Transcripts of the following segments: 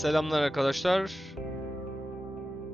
Selamlar arkadaşlar.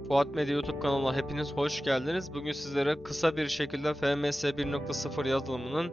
Fuat Medya YouTube kanalına hepiniz hoş geldiniz. Bugün sizlere kısa bir şekilde FMS 1.0 yazılımının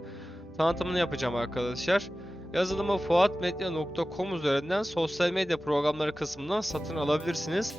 tanıtımını yapacağım arkadaşlar. Yazılımı fuatmedya.com üzerinden sosyal medya programları kısmından satın alabilirsiniz.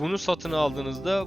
Bunu satın aldığınızda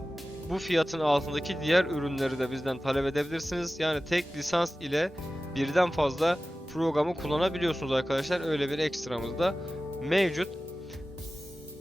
bu fiyatın altındaki diğer ürünleri de bizden talep edebilirsiniz. Yani tek lisans ile birden fazla programı kullanabiliyorsunuz arkadaşlar. Öyle bir ekstramız da mevcut.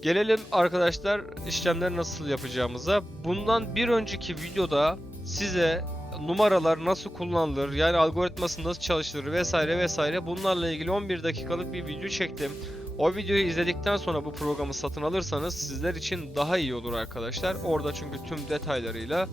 Gelelim arkadaşlar işlemleri nasıl yapacağımıza. Bundan bir önceki videoda size numaralar nasıl kullanılır, yani algoritması nasıl çalıştırır vesaire vesaire bunlarla ilgili 11 dakikalık bir video çektim. O videoyu izledikten sonra bu programı satın alırsanız sizler için daha iyi olur arkadaşlar. Orada çünkü tüm detaylarıyla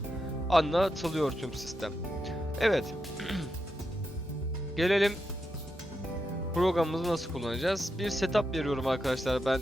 anlatılıyor tüm sistem. Evet. Gelelim programımızı nasıl kullanacağız? Bir setup veriyorum arkadaşlar ben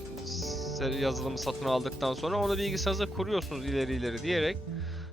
yazılımı satın aldıktan sonra onu bilgisayarınıza kuruyorsunuz ileri ileri diyerek.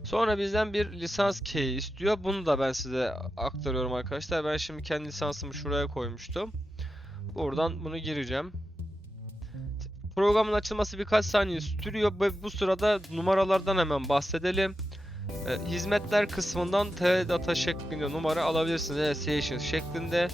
Sonra bizden bir lisans key istiyor. Bunu da ben size aktarıyorum arkadaşlar. Ben şimdi kendi lisansımı şuraya koymuştum. Buradan bunu gireceğim. Programın açılması birkaç saniye sürüyor ve bu sırada numaralardan hemen bahsedelim. E, hizmetler kısmından T-Data şeklinde numara alabilirsiniz. Association şeklinde.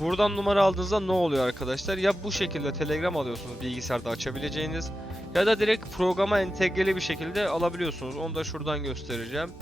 Buradan numara aldığınızda ne oluyor arkadaşlar? Ya bu şekilde Telegram alıyorsunuz bilgisayarda açabileceğiniz ya da direkt programa entegreli bir şekilde alabiliyorsunuz. Onu da şuradan göstereceğim.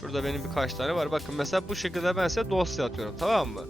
Şurada benim birkaç tane var. Bakın mesela bu şekilde ben size dosya atıyorum tamam mı?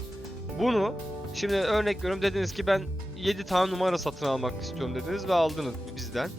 Bunu şimdi örnek veriyorum dediniz ki ben 7 tane numara satın almak istiyorum dediniz ve aldınız bizden.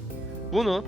Bunu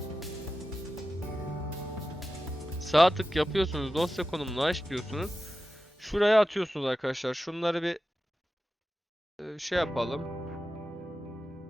sağ tık yapıyorsunuz. Dosya konumunu aç diyorsunuz. Şuraya atıyorsunuz arkadaşlar. Şunları bir şey yapalım.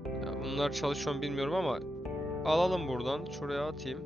Ya bunlar çalışıyor mu bilmiyorum ama alalım buradan. Şuraya atayım.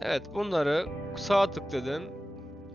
Evet bunları sağ tıkladım.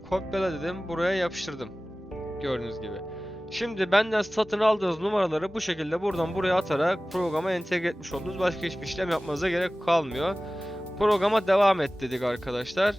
Kopyala dedim. Buraya yapıştırdım. Gördüğünüz gibi. Şimdi benden satın aldığınız numaraları bu şekilde buradan buraya atarak programa entegre etmiş oldunuz. Başka hiçbir işlem yapmanıza gerek kalmıyor. Programa devam et dedik arkadaşlar.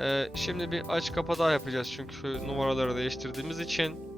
Ee, şimdi bir aç kapa daha yapacağız çünkü numaraları değiştirdiğimiz için.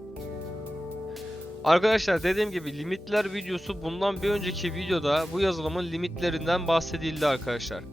Arkadaşlar dediğim gibi limitler videosu bundan bir önceki videoda bu yazılımın limitlerinden bahsedildi arkadaşlar.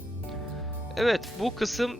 Evet bu kısım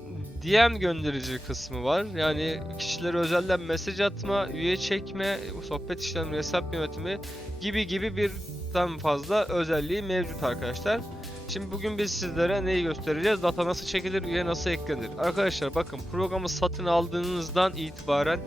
DM gönderici kısmı var. Yani kişilere özelden mesaj atma, üye çekme, sohbet işlemleri, hesap yönetimi gibi gibi birden fazla özelliği mevcut arkadaşlar. Şimdi bugün biz sizlere neyi göstereceğiz? Data nasıl çekilir, üye nasıl eklenir? Arkadaşlar bakın programı satın aldığınızdan itibaren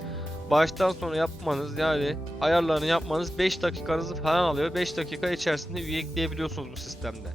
baştan sona yapmanız yani ayarlarını yapmanız 5 dakikanızı falan alıyor. 5 dakika içerisinde üye ekleyebiliyorsunuz bu sistemde.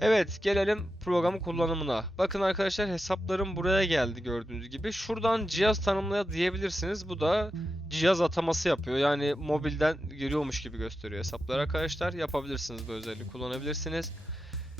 Evet gelelim programın kullanımına. Bakın arkadaşlar hesaplarım buraya geldi gördüğünüz gibi. Şuradan cihaz tanımlaya diyebilirsiniz. Bu da cihaz ataması yapıyor. Yani mobilden giriyormuş gibi gösteriyor hesaplar arkadaşlar. Yapabilirsiniz bu özelliği kullanabilirsiniz.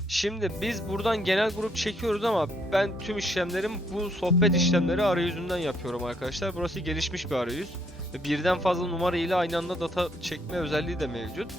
Şimdi biz buradan genel grup çekiyoruz ama ben tüm işlemlerim bu sohbet işlemleri arayüzünden yapıyorum arkadaşlar. Burası gelişmiş bir arayüz. Birden fazla numara ile aynı anda data çekme özelliği de mevcut.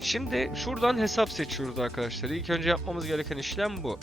Şimdi şuradan hesap seçiyoruz arkadaşlar. İlk önce yapmamız gereken işlem bu.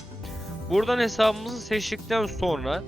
Buradan hesabımızı seçtikten sonra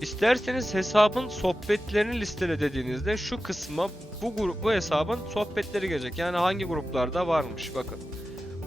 isterseniz hesabın sohbetlerini listele dediğinizde şu kısma bu grup bu hesabın sohbetleri gelecek. Yani hangi gruplarda varmış bakın.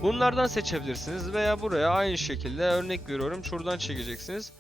Bunlardan seçebilirsiniz veya buraya aynı şekilde örnek veriyorum şuradan çekeceksiniz.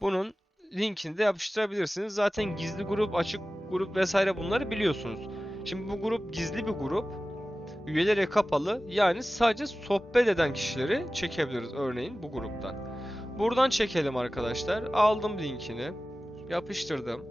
Bunun linkini de yapıştırabilirsiniz. Zaten gizli grup, açık grup vesaire bunları biliyorsunuz. Şimdi bu grup gizli bir grup. Üyeleri kapalı. Yani sadece sohbet eden kişileri çekebiliriz örneğin bu gruptan. Buradan çekelim arkadaşlar. Aldım linkini. Yapıştırdım.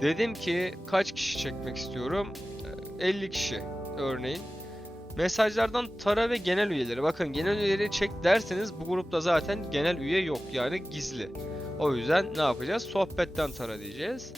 Dedim ki kaç kişi çekmek istiyorum? 50 kişi örneğin. Mesajlardan tara ve genel üyeleri. Bakın genel üyeleri çek derseniz bu grupta zaten genel üye yok yani gizli. O yüzden ne yapacağız? Sohbetten tara diyeceğiz.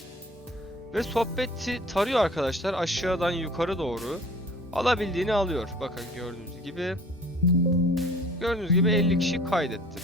Ve sohbeti tarıyor arkadaşlar aşağıdan yukarı doğru. Alabildiğini alıyor. Bakın gördüğünüz gibi. Gördüğünüz gibi 50 kişi kaydettim.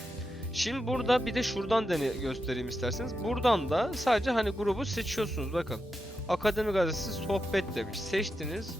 Şimdi burada bir de şuradan dene göstereyim isterseniz. Buradan da sadece hani grubu seçiyorsunuz bakın. Akademi gazetesi sohbet demiş. Seçtiniz.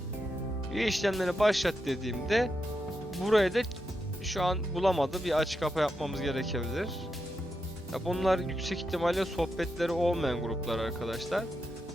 Üye işlemleri başlat dediğimde buraya da şu an bulamadı. Bir aç kapa yapmamız gerekebilir. Ya bunlar yüksek ihtimalle sohbetleri olmayan gruplar arkadaşlar.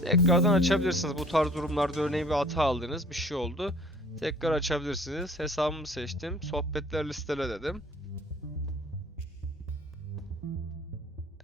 Tekrardan açabilirsiniz. Bu tarz durumlarda örneğin bir hata aldınız, bir şey oldu. Tekrar açabilirsiniz. Hesabımı seçtim. Sohbetler listele dedim.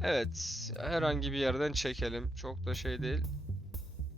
Evet, herhangi bir yerden çekelim. Çok da şey değil.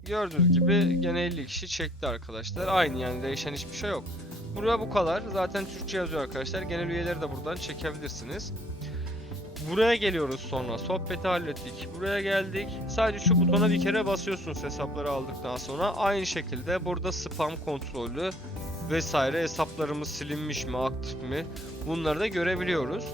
Gördüğünüz gibi gene 50 kişi çekti arkadaşlar. Aynı yani değişen hiçbir şey yok. Buraya bu kadar. Zaten Türkçe yazıyor arkadaşlar. Genel üyeleri de buradan çekebilirsiniz. Buraya geliyoruz sonra. Sohbeti hallettik. Buraya geldik. Sadece şu butona bir kere basıyorsunuz hesapları aldıktan sonra. Aynı şekilde burada spam kontrolü vesaire hesaplarımız silinmiş mi, aktif mi bunları da görebiliyoruz.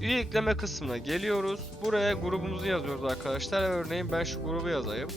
Üye ekleme kısmına geliyoruz. Buraya grubumuzu yazıyoruz arkadaşlar. Örneğin ben şu grubu yazayım.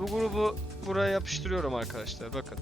Bu grubu buraya yapıştırıyorum arkadaşlar. Bakın.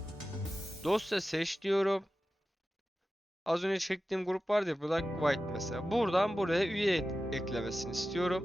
Dosya seç diyorum. Az önce çektiğim grup vardı ya Black White mesela. Buradan buraya üye eklemesini istiyorum.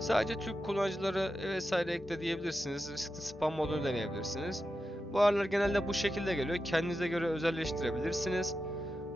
Sadece Türk kullanıcıları vesaire ekle diyebilirsiniz. Spam modunu deneyebilirsiniz. Bu aralar genelde bu şekilde geliyor. Kendinize göre özelleştirebilirsiniz.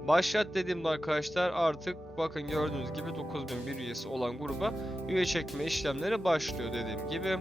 Başlat dediğimde arkadaşlar artık bakın gördüğünüz gibi 9001 üyesi olan gruba üye çekme işlemleri başlıyor dediğim gibi.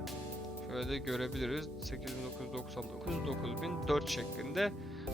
Şöyle de görebiliriz. 8999 9004 şeklinde.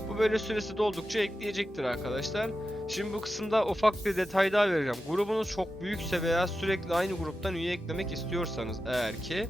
Bu böyle süresi doldukça ekleyecektir arkadaşlar. Şimdi bu kısımda ufak bir detay daha vereceğim. Grubunuz çok büyükse veya sürekli aynı gruptan üye eklemek istiyorsanız eğer ki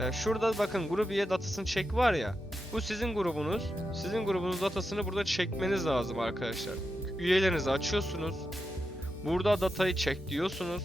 e, şurada bakın grup üye datasını çek var ya. Bu sizin grubunuz. Sizin grubunuz datasını burada çekmeniz lazım arkadaşlar. Üyelerinizi açıyorsunuz. Burada datayı çek diyorsunuz.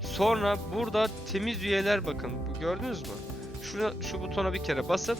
Sonra burada temiz üyeler bakın. Gördünüz mü? Şuna, şu butona bir kere basıp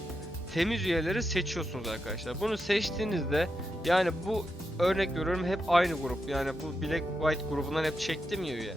temiz üyeleri seçiyorsunuz arkadaşlar. Bunu seçtiğinizde yani bu örnek veriyorum hep aynı grup. Yani bu Black White grubundan hep çektim ya üye.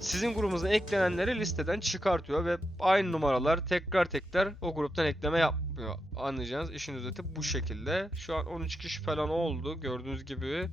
Sizin grubunuza eklenenleri listeden çıkartıyor ve aynı numaralar tekrar tekrar o gruptan ekleme yapmıyor. Anlayacağınız işin özeti bu şekilde. Şu an 13 kişi falan oldu gördüğünüz gibi.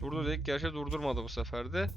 Durdu dedik gerçi durdurmadı bu sefer de.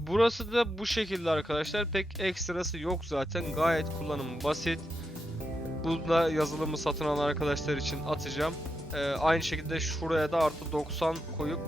Burası da bu şekilde arkadaşlar. Pek ekstrası yok zaten. Gayet kullanımı basit. Bunda yazılımı satın alan arkadaşlar için atacağım. Ee, aynı şekilde şuraya da artı 90 koyup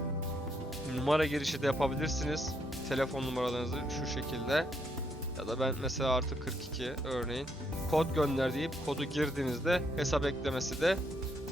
numara girişi de yapabilirsiniz. Telefon numaralarınızı şu şekilde. Ya da ben mesela artı 42 örneğin kod gönder deyip kodu girdiğinizde hesap eklemesi de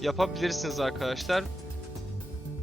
yapabilirsiniz arkadaşlar.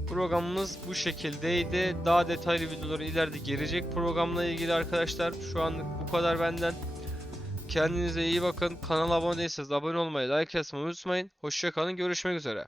Programımız bu şekildeydi. Daha detaylı videoları ileride gelecek programla ilgili arkadaşlar. Şu an bu kadar benden. Kendinize iyi bakın. Kanala abone değilseniz abone olmayı, like atmayı unutmayın. Hoşçakalın. Görüşmek üzere.